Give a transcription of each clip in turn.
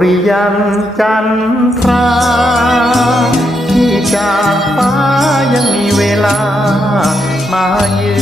ริยันจันทราที่จากฟ้ายังมีเวลามาเยื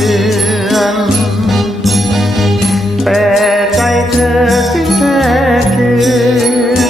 อนแต่ใจเธอที่แท้คืน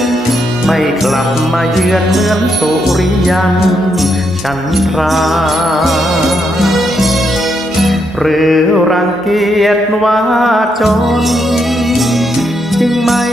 ไม่กลับมาเยือนเหมือนสุริยันจันทราหรือรังเกียจว่าจนจึงไม่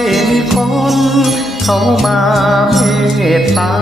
เข้ามาเมตตา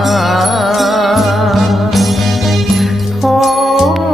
โท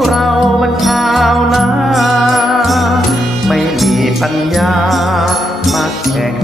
เรามันชาวนา ไม่มีปัญญา มาแข่ง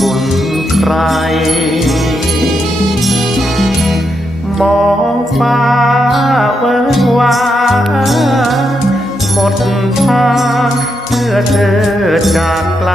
บุญใคร มองฟ้าเวิ้งวางหมดทางเมื่อเธอจากไกล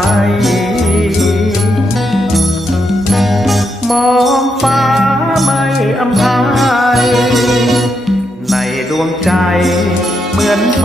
เหมือนไฟ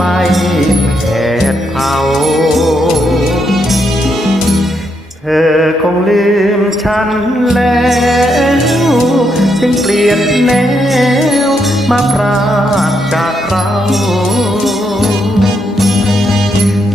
แผดเผา เธอคงลืมฉันแล้วจึงเปลี่ยนแนวมาพรากจากเรา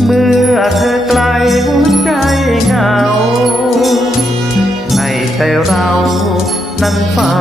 เมื่อเธอไกลหัวใจเหงา ในใจเรานั้นเฝ้า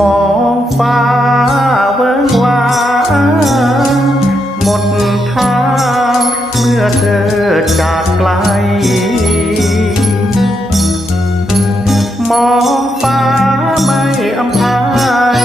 มองฟ้าเวิ้งวางหมดทางเมื่อเธอจากไกล มองฟ้าไม่อำพาย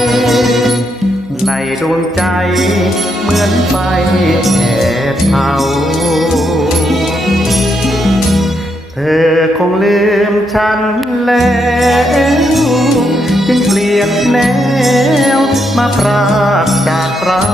ในดวงใจเหมือนไฟแผดเผาเธอคงลืมฉันแล้ว จึงเปลี่ยนแนวมาปราบจากเรา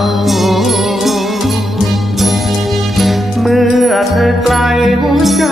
เมื่อเธอไกลหัวใจ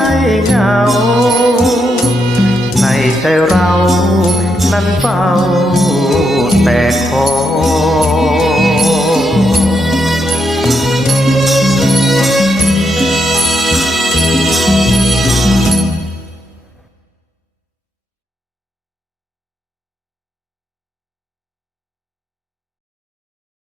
เหงา ในใจเรานั้นเฝ้าแต่ขอ